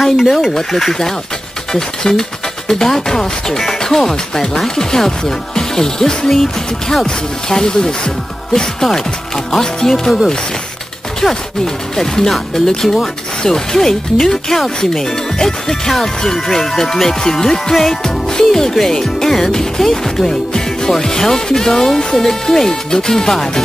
I know what look is out. The stoop, the bad posture caused by lack of calcium, and this leads to calcium cannibalism, the start of osteoporosis. Trust me, that's not the look you want. So drink new Calciumade. It's the calcium drink that makes you look great, feel great, and taste great. For healthy bones and a great-looking body.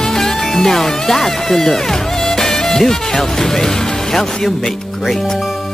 Now that's the look. New Calciumade. Calcium made great.